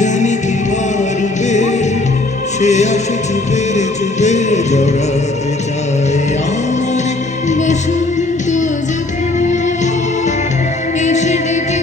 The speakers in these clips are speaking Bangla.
জানি কি রূপে সে আসে চুপে চুপে জড়াতে চায়। আমার বসন্ত এসে ডেকে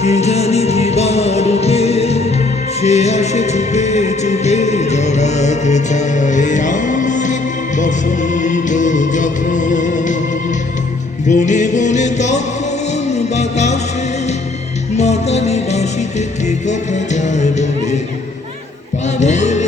কি জানি কি রূপে সে আসে চুপে চুপে জড়াতে চায়। আমার বসন্ত যখন বনে বনে তখন বাতাসে মাতালি বাঁশিতে কে কথা যায় বলে? পাগল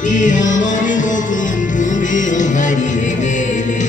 কি আমার মতন তুমিও হারিয়ে গেলে?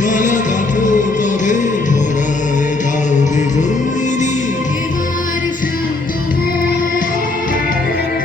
সীমালা গাঁথো তবে ভরায় দাও বিজয়িনী এবার সঙ্গ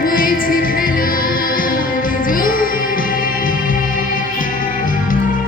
হয়েছে খেলা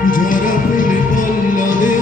ঝরা ফুলে পল্লবে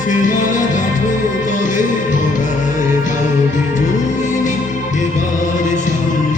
সীমালা গাঁথো তবে ভরায় দাও বিজয়িনী এবার সঙ্গ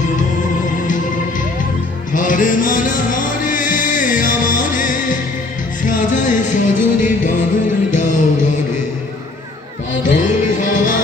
হারে মালা যায় সজনী বাবুর দাও বলে পাগল হওয়া।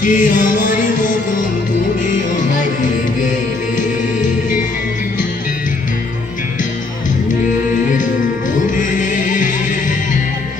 কি আমার মতন তুমি হারিয়ে গেলে?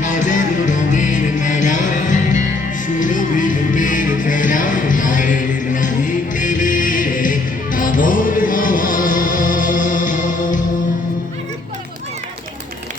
হাজার মেলা, সুরভি রূপের খেলা হারে নাহি পেলে পাগল